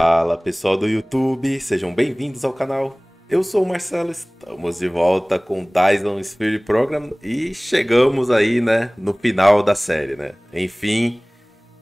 Fala pessoal do YouTube, sejam bem-vindos ao canal. Eu sou o Marcelo, estamos de volta com Dyson Spirit Program e chegamos aí, né, no final da série, né? Enfim,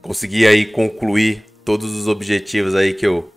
consegui aí concluir todos os objetivos aí que eu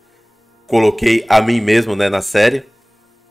coloquei a mim mesmo, né, na série.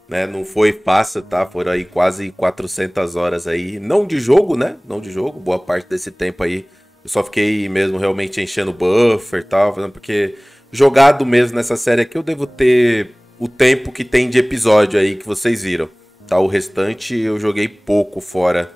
Né, não foi fácil, tá? Foram aí quase 400 horas aí, não de jogo, né? Não de jogo, boa parte desse tempo aí eu só fiquei mesmo realmente enchendo buffer e tal, porque jogado mesmo nessa série aqui eu devo ter o tempo que tem de episódio aí que vocês viram. Tá? O restante eu joguei pouco fora.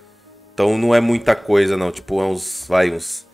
Então não é muita coisa não, tipo é uns, vai, uns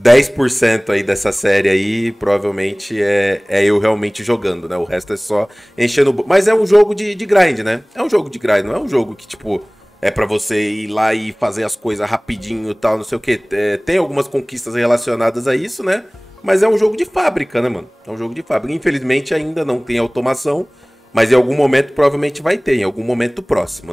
10% aí dessa série aí, provavelmente é, é eu realmente jogando, né? O resto é só enchendo. Mas é um jogo de, de grind, né? É um jogo de grind, não é um jogo que, tipo, é para você ir lá e fazer as coisas rapidinho e tal, não sei o que. É, tem algumas conquistas relacionadas a isso, né? Mas é um jogo de fábrica, né, mano? É um jogo de fábrica. Infelizmente ainda não tem automação, mas em algum momento provavelmente vai ter, em algum momento próximo,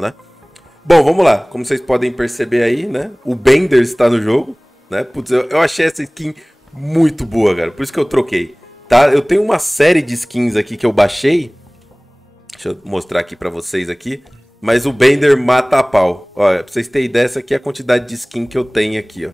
né? Bom, vamos lá. Como vocês podem perceber aí, né? O Bender está no jogo, né? Putz, eu, eu achei essa skin muito boa, cara. Por isso que eu troquei, tá? Eu tenho uma série de skins aqui que eu baixei. Deixa eu mostrar aqui para vocês aqui. Mas o Bender mata a pau. Olha, pra vocês terem ideia, essa aqui é a quantidade de skin que eu tenho aqui, ó.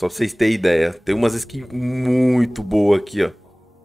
Só pra vocês terem ideia. Tem umas skins muito boas aqui, ó.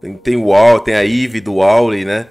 Tem, tem o Wall, tem a Eve do Wally, né?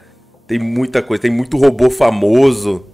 Tem muita coisa. Tem muito robô famoso,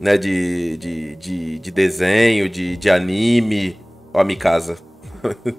né? De, de, de, de desenho, de, de anime. Ó a Mikasa.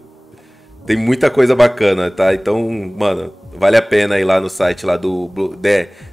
tem muita coisa bacana, tá? Então, mano, vale a pena ir lá no site lá do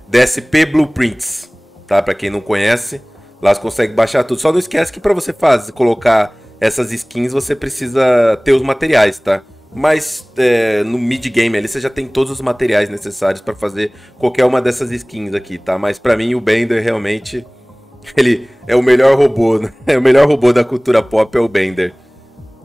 DSP Blueprints tá? Para quem não conhece, lá você consegue baixar tudo. Só não esquece que para você fazer, colocar essas skins, você precisa ter os materiais, tá? Mas é, no mid game ali você já tem todos os materiais necessários para fazer qualquer uma dessas skins aqui, tá? Mas para mim o Bender realmente ele é o melhor robô, né? é o melhor robô da cultura pop é o Bender.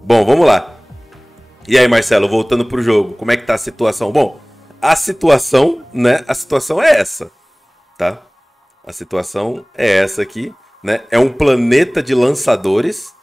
Bom, vamos lá. E aí, Marcelo, voltando pro jogo, como é que tá a situação? Bom, a situação, né? A situação é essa, tá? A situação é essa aqui, né? É um planeta de lançadores,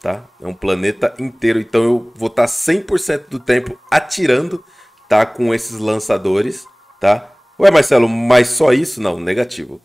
tá? É um planeta inteiro, então eu vou estar 100% do tempo atirando, tá? Com esses lançadores, tá? Ué, Marcelo, mas só isso? Não, negativo.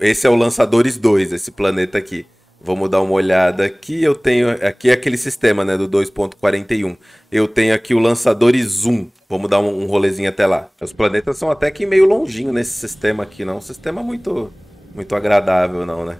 Esse é o Lançadores 2, esse planeta aqui. Vamos dar uma olhada aqui. Eu tenho. Aqui é aquele sistema, né? Do 2.41. Eu tenho aqui o Lançadores Zoom. Vamos dar um, um rolezinho até lá. Os planetas são até que meio longinho nesse sistema aqui, não. Um sistema muito muito agradável não, né?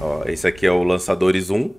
Ó, esse aqui é o Lançadores 1,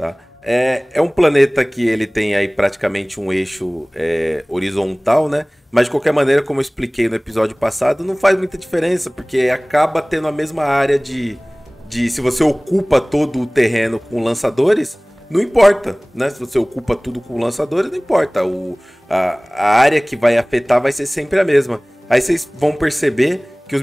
tá? É, é um planeta que ele tem aí praticamente um eixo é, horizontal, né? Mas de qualquer maneira, como eu expliquei no episódio passado, não faz muita diferença, porque acaba tendo a mesma área de, de se você ocupa todo o terreno com lançadores, não importa, né? Se você ocupa tudo com lançadores, não importa. O, a, a área que vai afetar vai ser sempre a mesma. Aí vocês vão perceber que os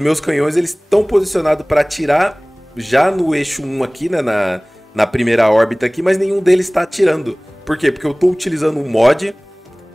meus canhões eles estão posicionados para atirar já no eixo 1 aqui, né, na, na primeira órbita aqui, mas nenhum deles está atirando. Por quê? Porque eu estou utilizando um mod,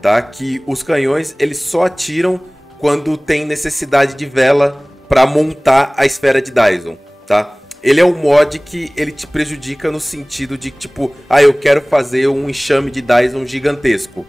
tá, que os canhões eles só atiram quando tem necessidade de vela para montar a esfera de Dyson, tá? Ele é um mod que ele te prejudica no sentido de tipo, ah, eu quero fazer um enxame de Dyson gigantesco.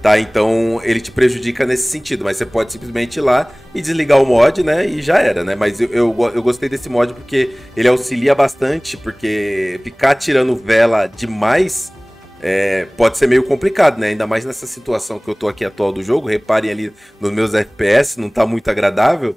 Tá, então ele te prejudica nesse sentido, mas você pode simplesmente ir lá e desligar o mod, né? E já era, né? Mas eu, eu, eu gostei desse mod porque ele auxilia bastante, porque ficar tirando vela demais é, pode ser meio complicado, né? Ainda mais nessa situação que eu tô aqui atual do jogo. Reparem ali nos meus FPS, não tá muito agradável,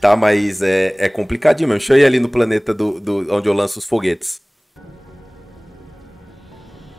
tá? Mas é, é complicadinho mesmo. Deixa eu ir ali no planeta do, do, onde eu lanço os foguetes.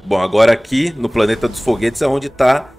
Bom, agora aqui no planeta dos foguetes é onde tá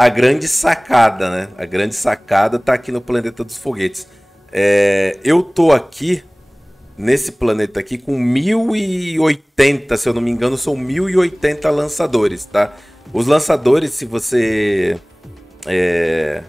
a grande sacada, né? A grande sacada tá aqui no planeta dos foguetes. É, eu tô aqui nesse planeta aqui com 1080, se eu não me engano, são 1080 lançadores, tá? Os lançadores, se você é,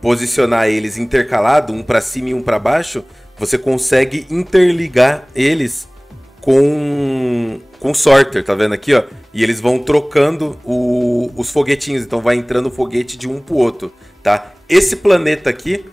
posicionar eles intercalado, um para cima e um para baixo, você consegue interligar eles com com sorter, tá vendo aqui, ó? E eles vão trocando o, os foguetinhos, então vai entrando o foguete de um pro outro, tá? Esse planeta aqui,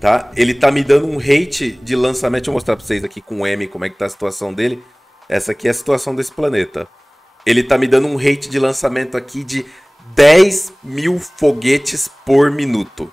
tá? Ele tá me dando um rate de lançamento. Deixa eu mostrar pra vocês aqui com o M como é que tá a situação dele. Essa aqui é a situação desse planeta. Ele tá me dando um rate de lançamento aqui de 10 mil foguetes por minuto.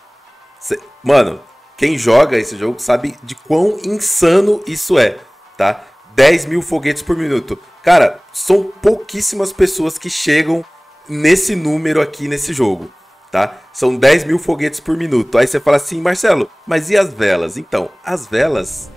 Mano, quem joga esse jogo sabe de quão insano isso é, tá? 10 mil foguetes por minuto. Cara, são pouquíssimas pessoas que chegam nesse número aqui nesse jogo, tá? São 10 mil foguetes por minuto. Aí você fala assim, Marcelo, mas e as velas? Então, as velas,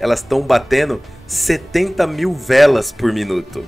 elas estão batendo 70 mil velas por minuto.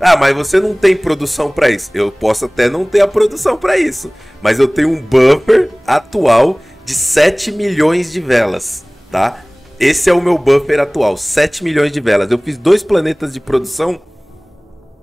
Ah, mas você não tem produção para isso. Eu posso até não ter a produção para isso, mas eu tenho um buffer atual de 7 milhões de velas, tá? Esse é o meu buffer atual, 7 milhões de velas. Eu fiz dois planetas de produção.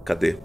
Cadê?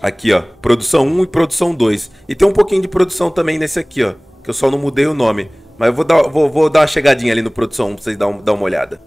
Aqui, ó. Produção 1 e produção 2. E tem um pouquinho de produção também nesse aqui, ó. Que eu só não mudei o nome. Mas eu vou dar, vou, vou dar uma chegadinha ali no produção 1 pra vocês darem dar uma olhada.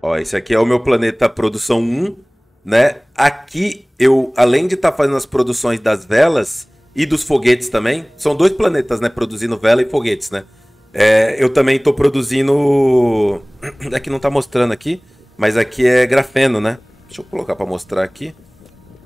Ó, esse aqui é o meu planeta produção 1, né? Aqui, eu, além de estar tá fazendo as produções das velas e dos foguetes também, são dois planetas, né? Produzindo vela e foguetes, né? É, eu também estou produzindo. Aqui não está mostrando aqui, mas aqui é grafeno, né? Deixa eu colocar para mostrar aqui.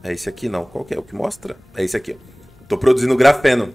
É esse aqui não. Qual que é o que mostra? É esse aqui. Estou produzindo grafeno.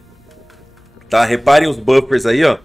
Tá? Reparem os buffers aí, ó.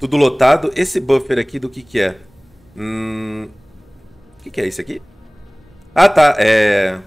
Tudo lotado. Esse buffer aqui do que que é? Hum... O que que é esse aqui? Ah, tá. É...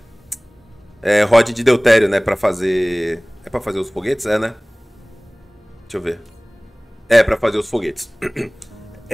É rod de deutério, né? Para fazer... É para fazer os foguetes? É, né? Deixa eu ver. É, para fazer os foguetes.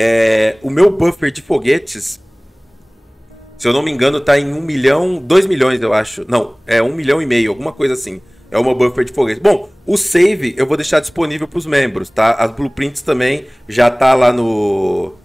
É, o meu buffer de foguetes, se eu não me engano, tá em 1 milhão, 2 milhões, eu acho. Não, é 1 milhão e meio, alguma coisa assim. É uma buffer de foguetes. Bom, o save eu vou deixar disponível para os membros, tá? As blueprints também já tá lá no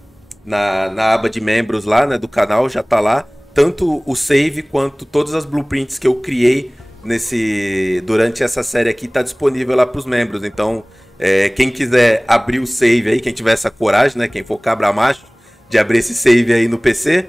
na, na aba de membros lá, né, do canal, já tá lá. Tanto o save quanto todas as blueprints que eu criei nesse durante essa série aqui tá disponível lá para os membros. Então, é, quem quiser abrir o save aí, quem tiver essa coragem, né? Quem for cabra macho de abrir esse save aí no PC,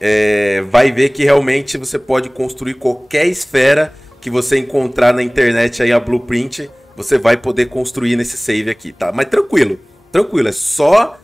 é, vai ver que realmente você pode construir qualquer esfera que você encontrar na internet aí a blueprint, você vai poder construir nesse save aqui, tá? Mas tranquilo, tranquilo, é só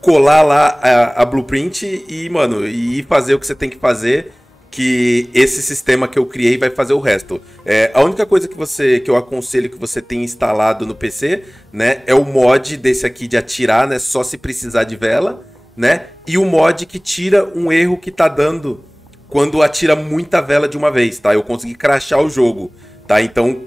colar lá a, a blueprint e, mano, e fazer o que você tem que fazer que esse sistema que eu criei vai fazer o resto. É, a única coisa que você que eu aconselho que você tenha instalado no PC, né, é o mod desse aqui de atirar, né, só se precisar de vela, né? E o mod que tira um erro que tá dando quando atira muita vela de uma vez, tá? Eu consegui crashar o jogo, tá? Então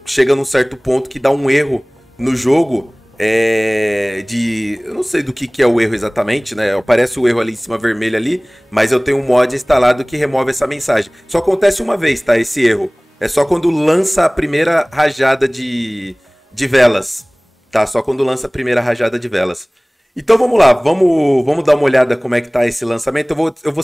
chega num certo ponto que dá um erro no jogo é, de. Eu não sei do que, que é o erro exatamente, né? Aparece o erro ali em cima vermelho ali, mas eu tenho um mod instalado que remove essa mensagem. Só acontece uma vez, tá? Esse erro. É só quando lança a primeira rajada de, de velas. Tá? Só quando lança a primeira rajada de velas. Então vamos lá, vamos, vamos dar uma olhada como é que tá esse lançamento. Eu vou, eu vou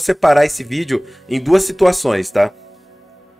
separar esse vídeo em duas situações, tá?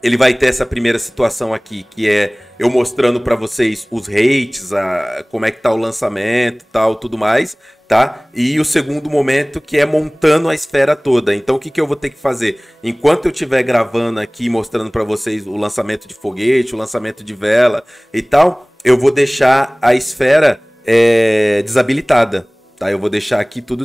Ele vai ter essa primeira situação aqui, que é eu mostrando para vocês os rates, a, como é que tá o lançamento tal, tudo mais, tá? E o segundo momento que é montando a esfera toda. Então o que, que eu vou ter que fazer? Enquanto eu estiver gravando aqui, mostrando para vocês o lançamento de foguete, o lançamento de vela e tal, eu vou deixar a esfera é, desabilitada, tá? Eu vou deixar aqui tudo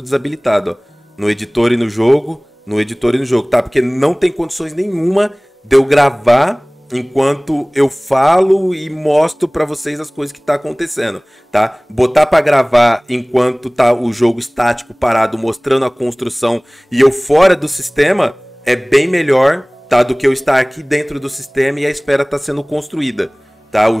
desabilitado, ó, no editor e no jogo, no editor e no jogo, tá? Porque não tem condições nenhuma de eu gravar enquanto eu falo e mostro para vocês as coisas que tá acontecendo, tá? Botar para gravar enquanto tá o jogo estático parado mostrando a construção e eu fora do sistema é bem melhor, tá, do que eu estar aqui dentro do sistema e a esfera tá sendo construída, tá? O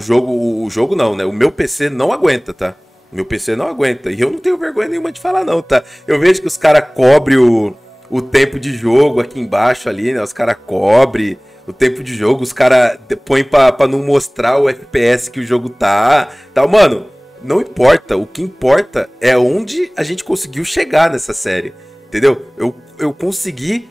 jogo, o jogo não, né? O meu PC não aguenta, tá? Meu PC não aguenta. E eu não tenho vergonha nenhuma de falar não, tá? Eu vejo que os caras cobrem o, o tempo de jogo aqui embaixo ali, né? Os caras cobrem o tempo de jogo, os caras põem pra, pra não mostrar o FPS que o jogo tá. Tal. Mano, não importa. O que importa é onde a gente conseguiu chegar nessa série. Entendeu? Eu, eu consegui.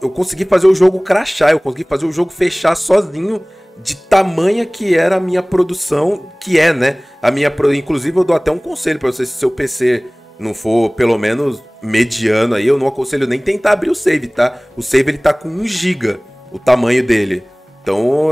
Eu consegui fazer o jogo crachar, eu consegui fazer o jogo fechar sozinho de tamanha que era a minha produção, que é, né? A minha inclusive eu dou até um conselho para você se seu PC não for pelo menos mediano aí, eu não aconselho nem tentar abrir o save, tá? O save ele tá com 1 GB o tamanho dele. Então,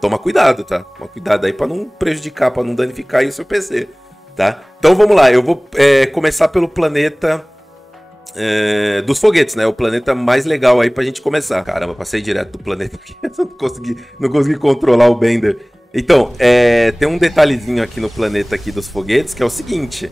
toma cuidado, tá? Toma cuidado aí para não prejudicar, para não danificar aí o seu PC, tá? Então vamos lá, eu vou é, começar pelo planeta é, dos foguetes, né? O planeta mais legal aí pra gente começar. Caramba, passei direto do planeta aqui. não consegui, não consegui controlar o Bender. Então, é, tem um detalhezinho aqui no planeta aqui dos foguetes que é o seguinte.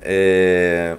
É...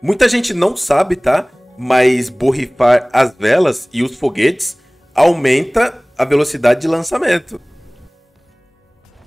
Muita gente não sabe, tá? Mas borrifar as velas e os foguetes aumenta a velocidade de lançamento.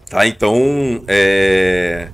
Tá? Então, é...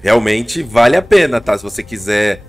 realmente vale a pena, tá? Se você quiser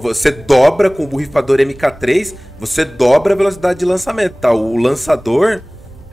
você dobra com o borrifador MK3, você dobra a velocidade de lançamento, tá? O lançador,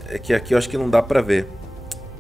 é que aqui eu acho que não dá pra ver.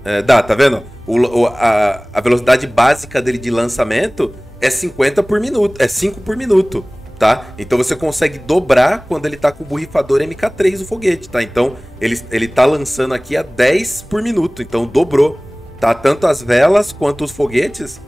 É, dá, tá vendo? O, a, a velocidade básica dele de lançamento é 50 por minuto, é 5 por minuto, tá? Então você consegue dobrar quando ele tá com o borrifador MK3 o foguete, tá? Então ele, ele tá lançando aqui a 10 por minuto, então dobrou, tá? Tanto as velas quanto os foguetes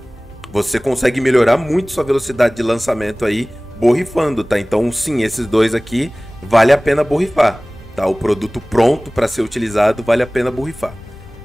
você consegue melhorar muito sua velocidade de lançamento aí borrifando, tá? Então, sim, esses dois aqui vale a pena borrifar, tá? O produto pronto para ser utilizado vale a pena borrifar.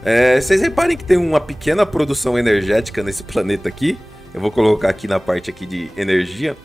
É, vocês reparem que tem uma pequena produção energética nesse planeta aqui. Eu vou colocar aqui na parte aqui de energia.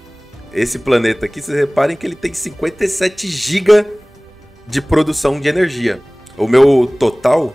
Esse planeta aqui, vocês reparem que ele tem 57 GB de produção de energia. O meu total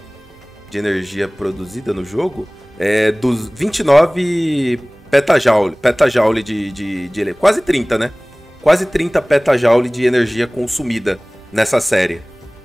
de energia produzida no jogo é, dos 29 petajoule, petajoule de, de, de, Quase 30, né? Quase 30 petajoule de energia consumida nessa série,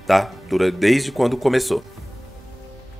tá? desde quando começou.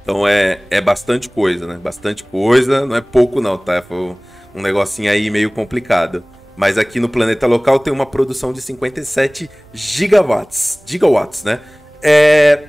Então é, é bastante coisa, né? Bastante coisa, não é pouco não, tá? Foi um negocinho aí meio complicado. Mas aqui no planeta local tem uma produção de 57 gigawatts, gigawatts, né? É,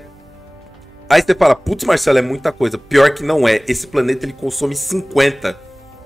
Aí você fala, putz, Marcelo, é muita coisa. Pior que não é. Esse planeta ele consome 50,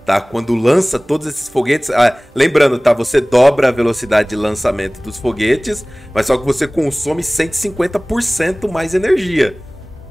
tá? Quando lança todos esses foguetes. Ah, lembrando, tá? Você dobra a velocidade de lançamento dos foguetes, mas só que você consome 150% mais energia,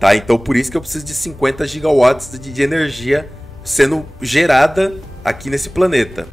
tá? Então por isso que eu preciso de 50 gigawatts de, de energia sendo gerada aqui nesse planeta.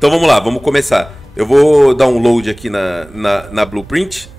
Então vamos lá, vamos começar. Eu vou dar um load aqui na, na, na blueprint.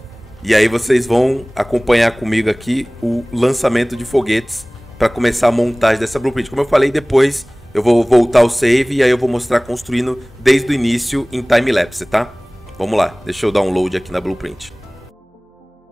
E aí vocês vão acompanhar comigo aqui o lançamento de foguetes para começar a montagem dessa blueprint. Como eu falei, depois eu vou voltar ao save e aí eu vou mostrar construindo desde o início em time-lapse, tá? Vamos lá, deixa eu dar um load aqui na blueprint.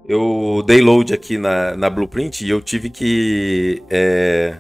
Eu dei load aqui na, na blueprint e eu tive que é,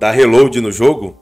dar reload no jogo,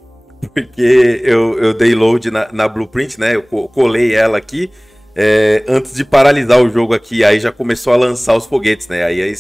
porque eu, eu dei load na, na blueprint, né? Eu colei ela aqui é, antes de paralisar o jogo aqui, aí já começou a lançar os foguetes, né? Aí aí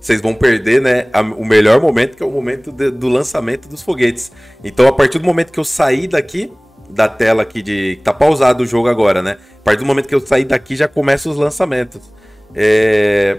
vocês vão perder, né, a, o melhor momento, que é o momento de, do lançamento dos foguetes. Então, a partir do momento que eu sair daqui, da tela aqui de... Tá pausado o jogo agora, né? A partir do momento que eu sair daqui, já começam os lançamentos. É...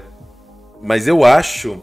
Mas eu acho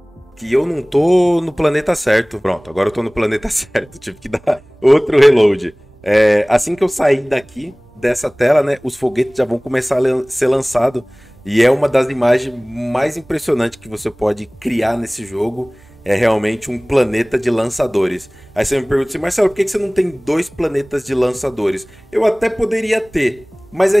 que eu não tô no planeta certo. Pronto, agora eu tô no planeta certo. Tive que dar outro reload. É... Assim que eu sair daqui, dessa tela, né, os foguetes já vão começar a ser lançados. E é uma das imagens mais impressionantes que você pode criar nesse jogo. É realmente um planeta de lançadores. Aí você me pergunta assim, Marcelo, por que você não tem dois planetas de lançadores? Eu até poderia ter, mas é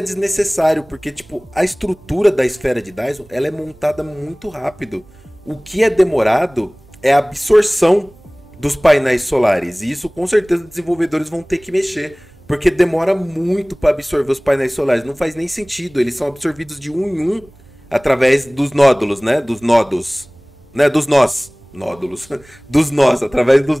desnecessário, porque tipo, a estrutura da esfera de Dyson ela é montada muito rápido. O que é demorado é a absorção dos painéis solares. E isso com certeza os desenvolvedores vão ter que mexer porque demora muito para absorver os painéis solares. Não faz nem sentido. Eles são absorvidos de um em um através dos nódulos, né? Dos nodos. Né? Dos nós. Nódulos. Dos nós, através dos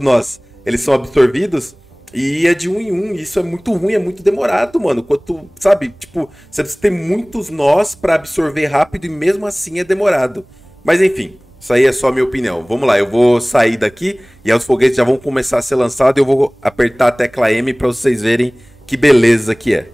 nós. Eles são absorvidos e é de um em um. Isso é muito ruim, é muito demorado, mano. Quanto, sabe? Tipo, você precisa ter muitos nós para absorver rápido e mesmo assim é demorado. Mas enfim, isso aí é só minha opinião. Vamos lá, eu vou sair daqui e os foguetes já vão começar a ser lançados. Eu vou apertar a tecla M para vocês verem que beleza que é.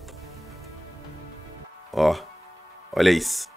Ó, olha isso.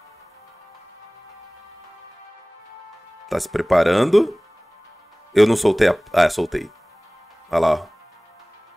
Tá se preparando. Eu não soltei a... Ah, soltei. Olha lá, ó.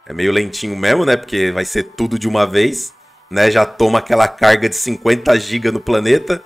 É meio lentinho mesmo, né? Porque vai ser tudo de uma vez. Né? Já toma aquela carga de 50 GB no planeta.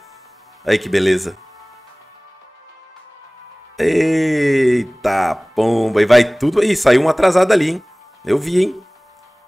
Aí que beleza. Eita pomba, e vai tudo. Ih, saiu um atrasado ali, hein? Eu vi, hein?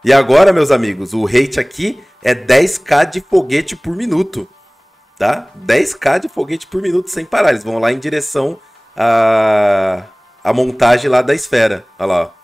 E agora, meus amigos, o rate aqui é 10k de foguete por minuto. Tá? 10k de foguete por minuto sem parar. Eles vão lá em direção à, à montagem lá da esfera. Olha lá.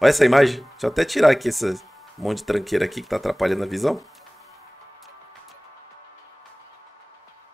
Olha essa imagem. Deixa eu até tirar aqui esse monte de tranqueira aqui que tá atrapalhando a visão.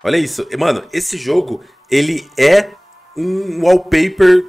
Olha isso. Mano, esse jogo, ele é um wallpaper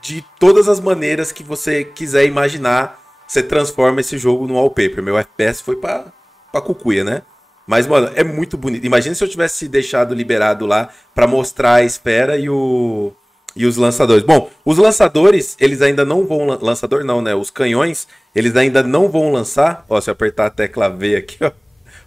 de todas as maneiras que você quiser imaginar. Você transforma esse jogo num wallpaper. Meu FPS foi pra, pra cucuia, né? Mas, mano, é muito bonito. Imagina se eu tivesse deixado liberado lá para mostrar a esfera e o. E os lançadores. Bom, os lançadores, eles ainda não vão. Lançador não, né? Os canhões, eles ainda não vão lançar. Ó, se eu apertar a tecla V aqui, ó.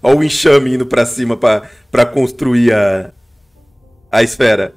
Ó o enxame indo pra cima para construir a, a esfera.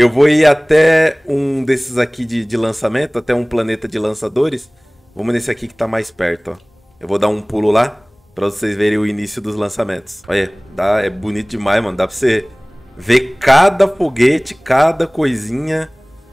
Eu vou ir até um desses aqui de, de lançamento, até um planeta de lançadores. Vamos nesse aqui que tá mais perto, ó. Eu vou dar um pulo lá para vocês verem o início dos lançamentos. Olha, dá, é bonito demais, mano. Dá pra você ver cada foguete, cada coisinha.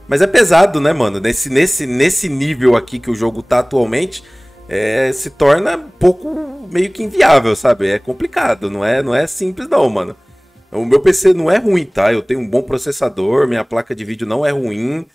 Mas é pesado, né, mano? Nesse, nesse, nesse nível aqui que o jogo tá atualmente, é, se torna um pouco meio que inviável, sabe? É complicado, não é, não é simples não, mano. O meu PC não é ruim, tá? Eu tenho um bom processador, minha placa de vídeo não é ruim.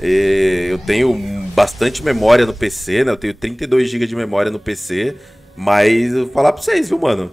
Eu tenho bastante memória no PC, né? Eu tenho 32 GB de memória no PC. Mas eu vou falar pra vocês, viu, mano?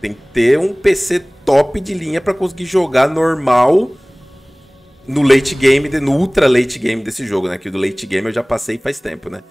Tem que ter um PC top de linha para conseguir jogar normal no late game, no ultra late game desse jogo, né? Que do late game eu já passei faz tempo, né?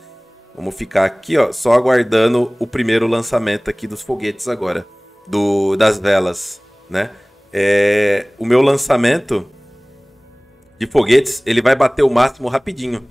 Vamos ficar aqui, ó, só aguardando o primeiro lançamento aqui dos foguetes agora, do das velas, né? É, o meu lançamento de foguetes, ele vai bater o máximo rapidinho,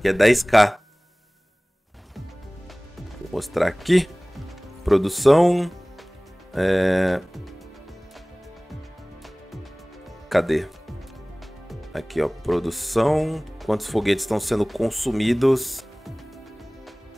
que é 10k. Vou mostrar aqui. Produção. É... Cadê? Aqui, ó. Produção. Quantos foguetes estão sendo consumidos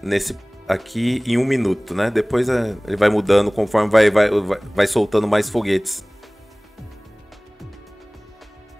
nesse aqui em um minuto, né? Depois é, ele vai mudando conforme vai, vai, vai, vai soltando mais foguetes.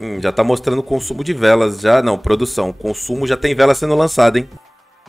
Hum, já tá mostrando consumo de velas já. Não, produção. Consumo já tem vela sendo lançada, hein?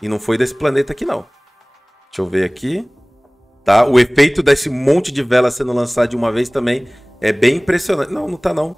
E não foi desse planeta aqui, não. Deixa eu ver aqui. Tá? O efeito desse monte de vela sendo lançado de uma vez também é bem impressionante. Não, não tá não.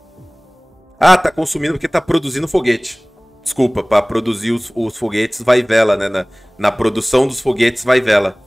Ah, tá consumindo porque tá produzindo foguete. Desculpa, para produzir os, os, foguetes vai vela, né? Na, na, produção dos foguetes vai vela.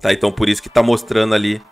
Tá, então por isso que tá mostrando ali.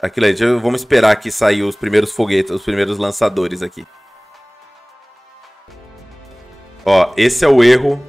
Aquilo aí, vamos esperar que sair os primeiros foguetes, os primeiros lançadores aqui. Ó, esse é o erro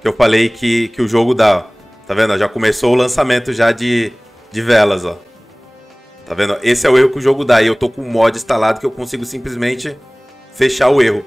que eu falei que, que o jogo dá. Tá vendo? Já começou o lançamento já de, de velas, ó. Tá vendo? Esse é o erro que o jogo dá. E eu tô com um mod instalado que eu consigo simplesmente fechar o erro.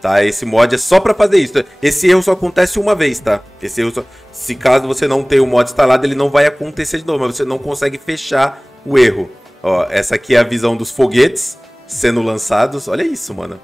Tá? Esse mod é só pra fazer isso. Esse erro só acontece uma vez, tá? Esse erro só... Se caso você não tenha o mod instalado, ele não vai acontecer de novo. Mas você não consegue fechar o erro. Ó, essa aqui é a visão dos foguetes sendo lançados. Olha isso, mano.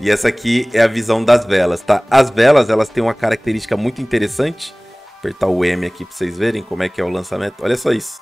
E essa aqui é a visão das velas, tá? As velas, elas têm uma característica muito interessante. Vou apertar o M aqui pra vocês verem como é que é o lançamento. Olha só isso.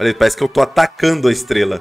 Olha, parece que eu tô atacando a estrela.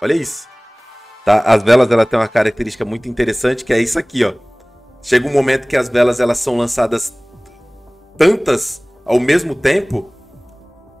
Olha isso. Tá? As velas, ela têm uma característica muito interessante, que é isso aqui, ó. Chega um momento que as velas, elas são lançadas tantas ao mesmo tempo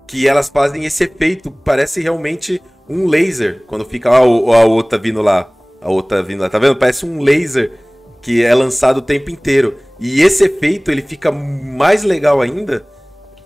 que elas fazem esse efeito, parece realmente um laser. Quando fica a, a outra vindo lá. A outra vindo lá. Tá vendo? Parece um laser que é lançado o tempo inteiro. E esse efeito ele fica mais legal ainda.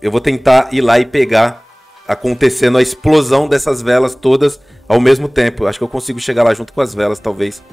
Eu vou tentar ir lá e pegar acontecendo a explosão dessas velas todas ao mesmo tempo. Acho que eu consigo chegar lá junto com as velas, talvez.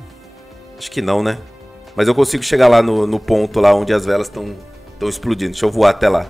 Acho que não, né? Mas eu consigo chegar lá no, no ponto lá onde as velas estão explodindo. Deixa eu voar até lá.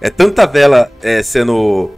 É tanta vela é, sendo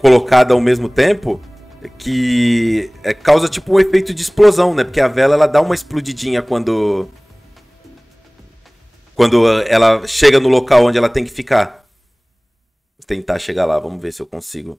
colocada ao mesmo tempo que é, causa tipo um efeito de explosão, né? Porque a vela ela dá uma explodidinha quando quando ela chega no local onde ela tem que ficar. Vou tentar chegar lá, vamos ver se eu consigo.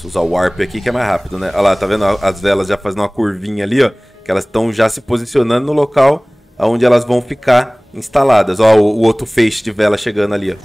Vou usar o Warp aqui que é mais rápido, né? Olha lá, tá vendo as velas já fazendo uma curvinha ali, ó. Que elas estão já se posicionando no local onde elas vão ficar instaladas. Ó, o, o outro feixe de vela chegando ali, ó.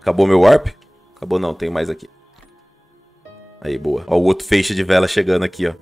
Acabou meu warp? Acabou não, tem mais aqui. Aí, boa. Ó, o outro feixe de vela chegando aqui, ó.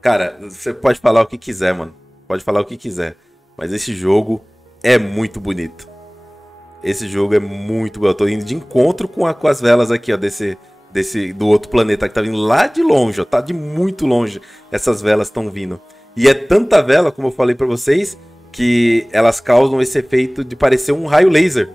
Cara, você pode falar o que quiser, mano. Pode falar o que quiser. Mas esse jogo é muito bonito. Esse jogo é muito bom. Eu tô indo de encontro com, a, com as velas aqui, ó, desse, desse do outro planeta que tá vindo lá de longe, ó. Tá de muito longe. Essas velas estão vindo. E é tanta vela, como eu falei para vocês, que elas causam esse efeito de parecer um raio laser.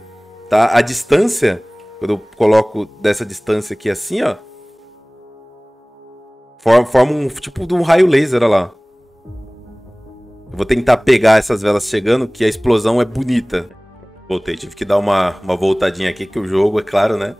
tá? A distância, quando eu coloco dessa distância aqui assim, ó, forma, um tipo de um raio laser, olha lá. Eu vou tentar pegar essas velas chegando, que a explosão é bonita. Voltei, tive que dar uma, uma voltadinha aqui, que o jogo, é claro, né?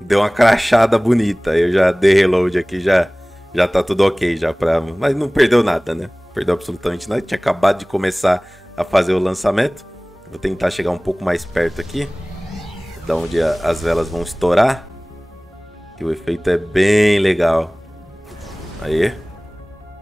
Deu uma crachada bonita. Eu já dei reload aqui, já, já tá tudo ok já pra... Mas não perdeu nada, né? Perdeu absolutamente nada. Tinha acabado de começar a fazer o lançamento. Vou tentar chegar um pouco mais perto aqui. Da onde a, as velas vão estourar. Que o efeito é bem legal. Aí.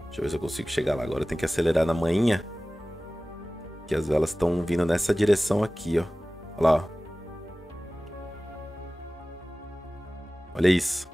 Deixa eu ver se eu consigo chegar lá agora. Tem que acelerar na manhinha. Que as velas estão vindo nessa direção aqui, ó. Olha lá, ó. Olha isso.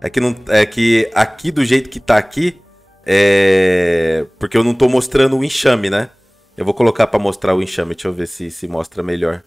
É que, não, é que aqui, do jeito que tá aqui, é... Porque eu não tô mostrando o enxame, né? Eu vou colocar para mostrar o enxame. Deixa eu ver se se mostra melhor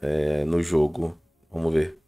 é, no jogo. Vamos ver.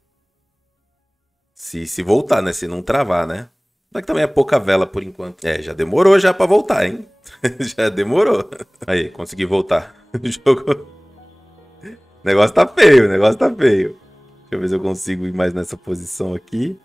Se, se voltar, né? Se não travar, né? Mas também é pouca vela por enquanto. É, já demorou já pra voltar, hein? já demorou. Aí, consegui voltar. O jogo... O negócio tá feio, o negócio tá feio. Deixa eu ver se eu consigo ir mais nessa posição aqui.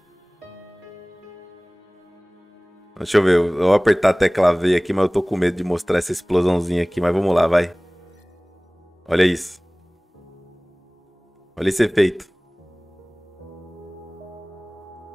Deixa eu ver, eu vou apertar a tecla V aqui, mas eu tô com medo de mostrar essa explosãozinha aqui. Mas vamos lá, vai. Olha isso. Olha esse efeito.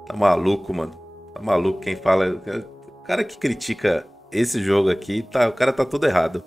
Tá maluco, mano. Tá maluco quem fala. O cara que critica esse jogo aqui, tá, o cara tá todo errado.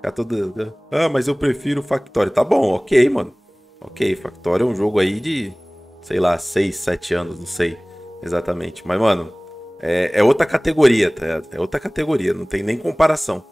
Tá todo. Ah, mas eu prefiro Factorio. Tá bom, ok, mano. Ok, Factorio é um jogo aí de, sei lá, 6, 7 anos, não sei exatamente. Mas, mano, é, é outra categoria, tá? É outra categoria, não tem nem comparação.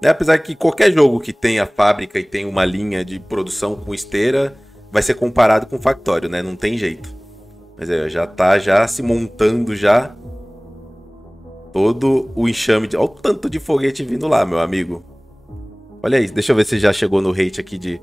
É, apesar que qualquer jogo que tenha fábrica e tenha uma linha de produção com esteira vai ser comparado com Factório, né? Não tem jeito. Mas é, já tá já se montando já todo o enxame de... Olha o tanto de foguete vindo lá, meu amigo. Olha isso, deixa eu ver se já chegou no hate aqui de,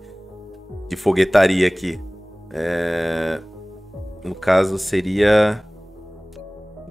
de foguetaria aqui. É... No caso seria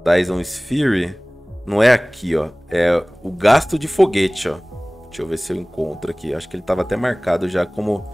Dyson Sphere. Não é aqui, ó. É o gasto de foguete, ó. Deixa eu ver se eu encontro aqui. Acho que ele estava até marcado já como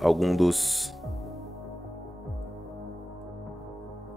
algum dos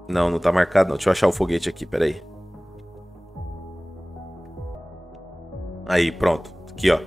Não, não tá marcado não. Deixa eu achar o foguete aqui, peraí. Aí, pronto. Aqui, ó.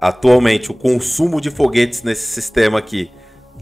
Atualmente, o consumo de foguetes nesse sistema aqui,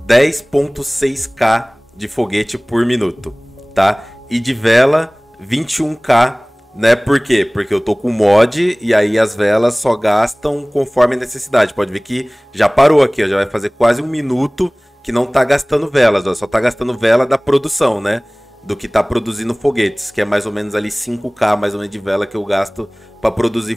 10.6k de foguete por minuto, tá? E de vela, 21k, né? Por quê? Porque eu tô com mod e aí as velas só gastam conforme a necessidade. Pode ver que já parou aqui, ó, já vai fazer quase um minuto que não está gastando velas, ó, só está gastando vela da produção, né? Do que está produzindo foguetes, que é mais ou menos ali 5k mais ou menos de vela que eu gasto para produzir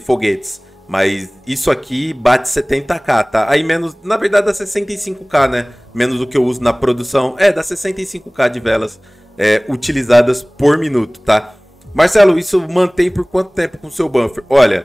foguetes. Mas isso aqui bate 70k, tá? Aí menos, na verdade dá 65k, né? Menos do que eu uso na produção. É, dá 65k de velas é, utilizadas por minuto, tá? Marcelo, isso mantém por quanto tempo com o seu buffer? Olha,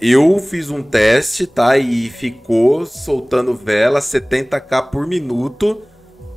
eu fiz um teste, tá? E ficou soltando vela 70k por minuto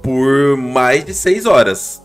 por mais de 6 horas,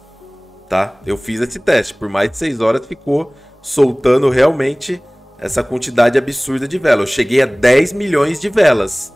tá? Eu fiz esse teste, por mais de 6 horas ficou soltando realmente essa quantidade absurda de vela. Eu cheguei a 10 milhões de velas,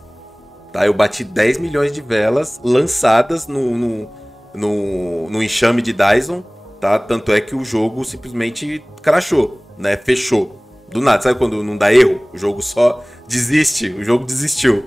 tá? Eu bati 10 milhões de velas lançadas no, no, no, no enxame de Dyson, tá? Tanto é que o jogo simplesmente crashou, né? Fechou. Do nada, sabe quando não dá erro? O jogo só desiste, o jogo desistiu.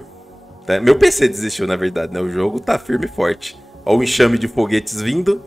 Né? Meu PC desistiu, na verdade, né? O jogo tá firme e forte. Olha o enxame de foguetes vindo.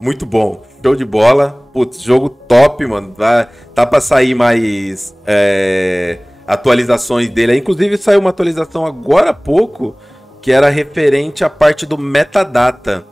Muito bom, show de bola. Putz, jogo top, mano. Tá, tá pra sair mais é, atualizações dele. Inclusive saiu uma atualização agora há pouco que era referente à parte do metadata.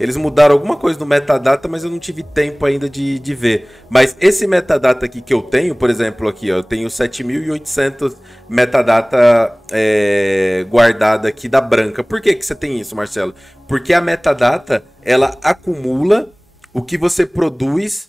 Eles mudaram alguma coisa no metadata, mas eu não tive tempo ainda de, de ver. Mas esse metadata aqui que eu tenho, por exemplo, aqui, ó, eu tenho 7.800 metadata é, guardada aqui da branca. Por que, que você tem isso, Marcelo? Porque a metadata, ela acumula o que você produz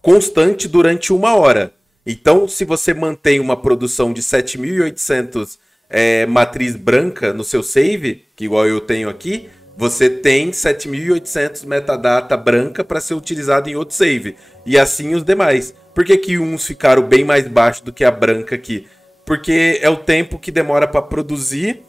constante durante uma hora. Então, se você mantém uma produção de 7.800 é, matriz branca no seu save, que igual eu tenho aqui, você tem 7.800 metadata branca para ser utilizado em outro save. E assim os demais. Por que, que uns ficaram bem mais baixo do que a branca aqui? Porque é o tempo que demora para produzir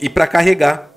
e para carregar.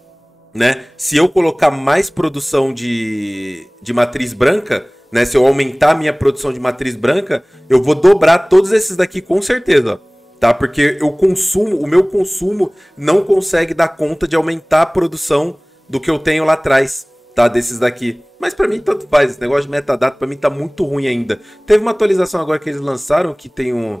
Né? Se eu colocar mais produção de, de matriz branca, né? Se eu aumentar minha produção de matriz branca, eu vou dobrar todos esses daqui com certeza, tá? Porque eu consumo, o meu consumo não consegue dar conta de aumentar a produção do que eu tenho lá atrás, tá? Desses daqui. Mas para mim tanto faz, esse negócio de metadata para mim tá muito ruim ainda. Teve uma atualização agora que eles lançaram que tem um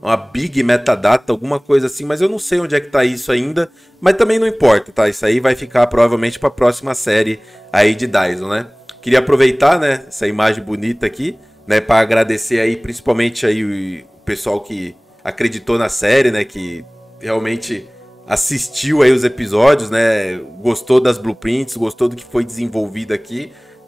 uma big metadata, alguma coisa assim, mas eu não sei onde é que tá isso ainda, mas também não importa, tá? Isso aí vai ficar provavelmente para a próxima série aí de Dyson, né? Queria aproveitar, né, essa imagem bonita aqui, né, para agradecer aí principalmente aí o pessoal que acreditou na série, né, que realmente assistiu aí os episódios, né, gostou das blueprints, gostou do que foi desenvolvido aqui,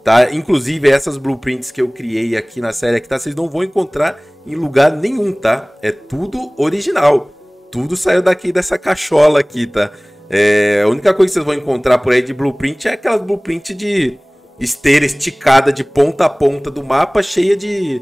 tá? Inclusive essas blueprints que eu criei aqui na série aqui, tá? Vocês não vão encontrar em lugar nenhum, tá? É tudo original. Tudo saiu daqui dessa cachola aqui, tá? É, a única coisa que vocês vão encontrar por aí de blueprint é aquelas blueprint de esteira esticada de ponta a ponta do mapa, cheia de,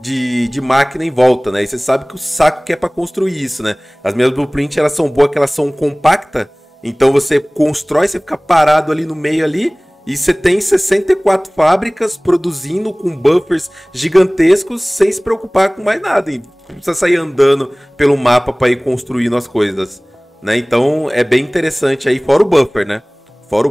de, de máquina em volta, né? E você sabe que o saco que é para construir isso, né? As minhas blueprints, elas são boas, que elas são compactas, então você constrói, você fica parado ali no meio ali, e você tem 64 fábricas produzindo com buffers gigantescos sem se preocupar com mais nada. E não precisa sair andando pelo mapa para ir construindo as coisas. Né? Então é bem interessante aí, fora o buffer, né? Fora o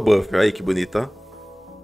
buffer. Aí que bonito, ó.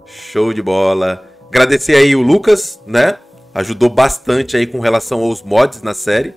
Show de bola. Agradecer aí o Lucas, né? Ajudou bastante aí com relação aos mods na série.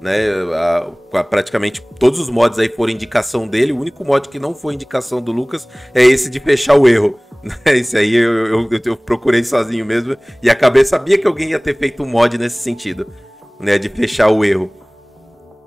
Né, a, a, praticamente todos os mods aí foram indicação dele. O único mod que não foi indicação do Lucas é esse de fechar o erro. Esse aí eu, eu, eu, procurei sozinho mesmo e acabei, sabia que alguém ia ter feito um mod nesse sentido, né, de fechar o erro.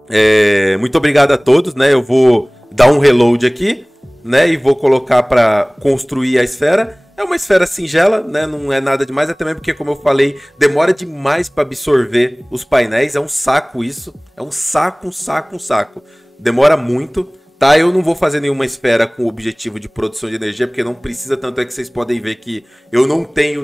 É, muito obrigado a todos, né? Eu vou dar um reload aqui, né, e vou colocar para construir a esfera. É uma esfera singela, né? Não é nada demais, até mesmo porque, como eu falei, demora demais para absorver os painéis. É um saco isso. É um saco, um saco, um saco. Demora muito. Tá, eu não vou fazer nenhuma esfera com o objetivo de produção de energia, porque não precisa, tanto é que vocês podem ver que eu não tenho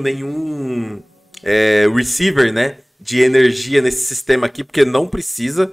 nenhum é, receiver, né, de energia nesse sistema aqui, porque não precisa,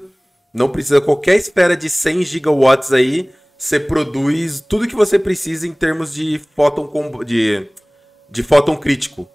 não precisa, qualquer esfera de 100 gigawatts aí, você produz tudo que você precisa em termos de fóton, de, de fóton crítico,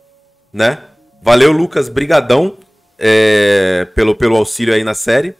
né? Valeu, Lucas, brigadão é, pelo, pelo auxílio aí na série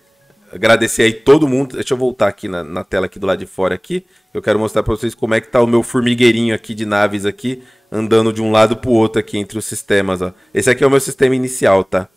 agradecer aí todo mundo. Deixa eu voltar aqui na, na tela aqui do lado de fora aqui. Eu quero mostrar para vocês como é que tá o meu formigueirinho aqui de naves aqui, andando de um lado pro outro aqui entre os sistemas, ó. Esse aqui é o meu sistema inicial, tá?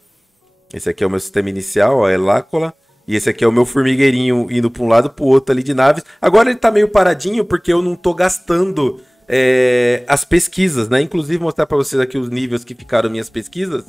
Esse aqui é o meu sistema inicial, ó, é Lácola. E esse aqui é o meu formigueirinho indo para um lado pro outro ali de naves. Agora ele tá meio paradinho porque eu não tô gastando é, as pesquisas, né? Inclusive mostrar para vocês aqui os níveis que ficaram minhas pesquisas,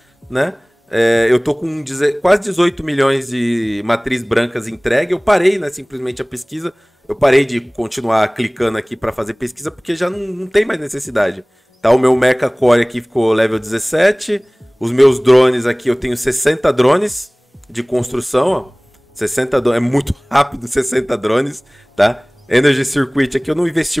né? É, eu tô com quase 18 milhões de matriz brancas entregue. Eu parei, né, simplesmente a pesquisa. Eu parei de continuar clicando aqui para fazer pesquisa porque já não, não, tem mais necessidade. Tá, o meu Mecha Core aqui ficou level 17. Os meus drones aqui, eu tenho 60 drones de construção, ó. 60 é muito rápido, 60 drones, tá? Energy Circuit aqui eu não investi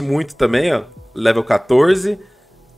muito também, ó. Level 14.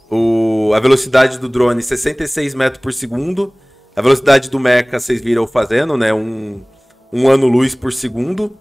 O, a velocidade do drone 66 metros por segundo. A velocidade do mecha, vocês viram fazendo, né? Um, um ano luz por segundo.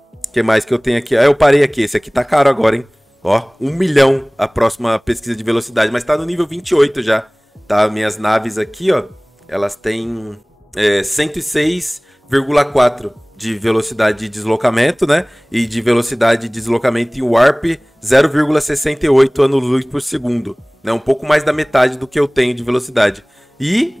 O que mais que eu tenho aqui? Ah, eu parei aqui. Esse aqui tá caro agora, hein? Ó, um milhão a próxima pesquisa de velocidade. Mas tá no nível 28 já. Tá? Minhas naves aqui, ó. Elas têm é, 106,4 de velocidade de deslocamento, né? E de velocidade de deslocamento em Warp 0,68 anos-luz por segundo. Né? Um pouco mais da metade do que eu tenho de velocidade. E,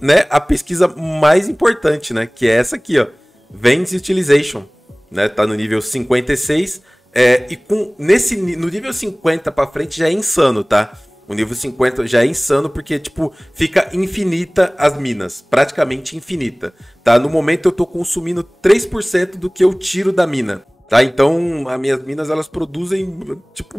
né, a pesquisa mais importante, né, que é essa aqui, ó, Vence Utilization, né, tá no nível 56, é, e com nesse no nível 50 para frente já é insano, tá? O nível 50 já é insano porque, tipo, fica infinita as minas. Praticamente infinita. Tá? No momento eu tô consumindo 3% do que eu tiro da mina. Tá? Então, as minhas minas elas produzem tipo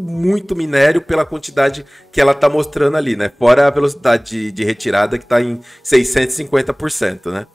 muito minério pela quantidade que ela tá mostrando ali, né? Fora a velocidade de, de retirada que está em 650%, né?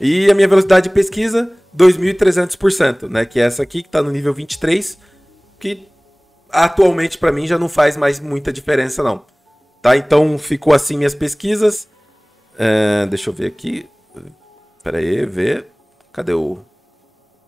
E a minha velocidade de pesquisa 2300%, né? Que é essa aqui que está no nível 23, que atualmente para mim já não faz mais muita diferença não. Tá? Então ficou assim minhas pesquisas. Uh, deixa eu ver aqui. Pera aí, ver. Cadê o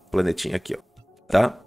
planetinha aqui, ó? tá?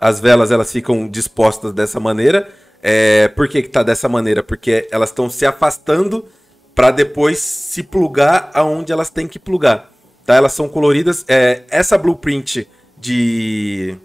as velas elas ficam dispostas dessa maneira. É, por que, que tá dessa maneira? Porque elas estão se afastando para depois se plugar aonde elas têm que plugar. Tá? Elas são coloridas. É, essa blueprint de.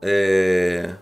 É,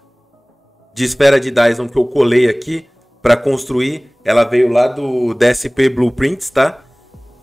de esfera de Dyson que eu colei aqui para construir, ela veio lá do DSP Blueprints, tá?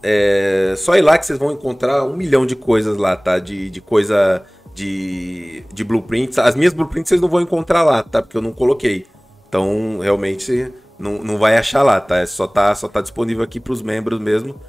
É, só ir lá que vocês vão encontrar um milhão de coisas lá, tá? De, de coisa de, de blueprints. As minhas blueprints vocês não vão encontrar lá, tá? Porque eu não coloquei. Então, realmente, não, não vai achar lá, tá? É só tá, só tá disponível aqui para os membros mesmo,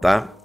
tá?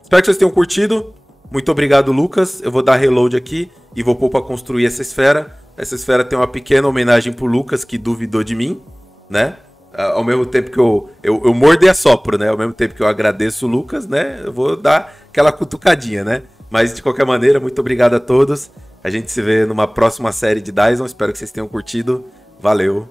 Espero que vocês tenham curtido. Muito obrigado, Lucas. Eu vou dar reload aqui e vou pôr para construir essa esfera. Essa esfera tem uma pequena homenagem pro Lucas, que duvidou de mim, né? Ao mesmo tempo que eu, eu, eu mordo e assopro, né? Ao mesmo tempo que eu agradeço o Lucas, né? Eu vou dar aquela cutucadinha, né? Mas de qualquer maneira, muito obrigado a todos. A gente se vê numa próxima série de Dyson. Espero que vocês tenham curtido. Valeu.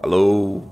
Falou.